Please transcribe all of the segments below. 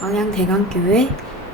광양대강교회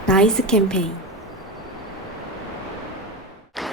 나이스 캠페인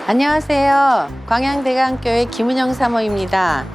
안녕하세요. 광양대강교회 김은영 사모입니다.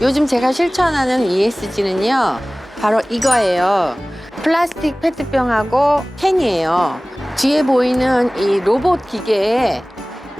요즘 제가 실천하는 ESG는요, 바로 이거예요. 플라스틱 페트병하고 캔이에요. 뒤에 보이는 이 로봇 기계에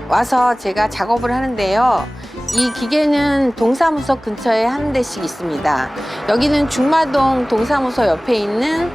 와서 제가 작업을 하는데요. 이 기계는 동사무소 근처에 한 대씩 있습니다. 여기는 중마동 동사무소 옆에 있는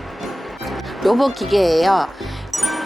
로봇 기계예요.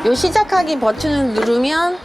요 시작하기 버튼을 누르면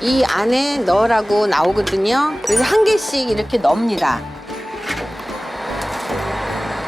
이 안에 넣으라고 나오거든요. 그래서 한 개씩 이렇게 넣습니다.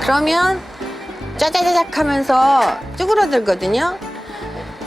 그러면 짜자자작 하면서 쭈그러들거든요.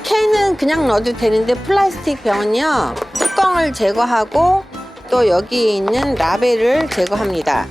캔은 그냥 넣어도 되는데 플라스틱 병은요. 뚜껑을 제거하고 또 여기에 있는 라벨을 제거합니다.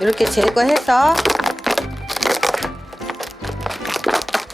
이렇게 제거해서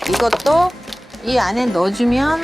이것도 이 안에 넣어주면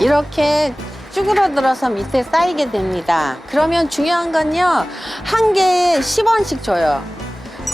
이렇게 쭈그러들어서 밑에 쌓이게 됩니다. 그러면 중요한 건요, 한 개에 10원씩 줘요.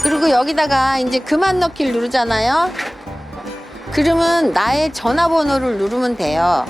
그리고 여기다가 이제 그만 넣기를 누르잖아요. 그러면 나의 전화번호를 누르면 돼요.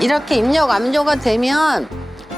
이렇게 입력 완료가 되면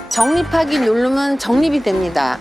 적립하기 누르면 적립이 됩니다.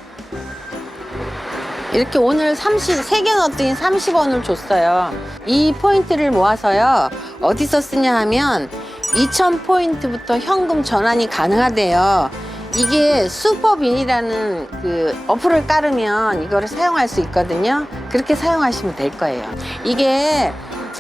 이렇게 오늘 30, 3개 넣었더니 30원을 줬어요. 이 포인트를 모아서요, 어디서 쓰냐 하면 2,000포인트부터 현금 전환이 가능하대요. 이게 슈퍼빈이라는 그 어플을 깔으면 이거를 사용할 수 있거든요. 그렇게 사용하시면 될 거예요. 이게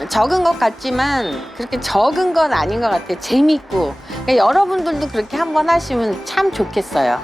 적은 것 같지만 그렇게 적은 건 아닌 것 같아요. 재밌고. 그러니까 여러분들도 그렇게 한번 하시면 참 좋겠어요.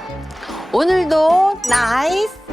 오늘도 나이스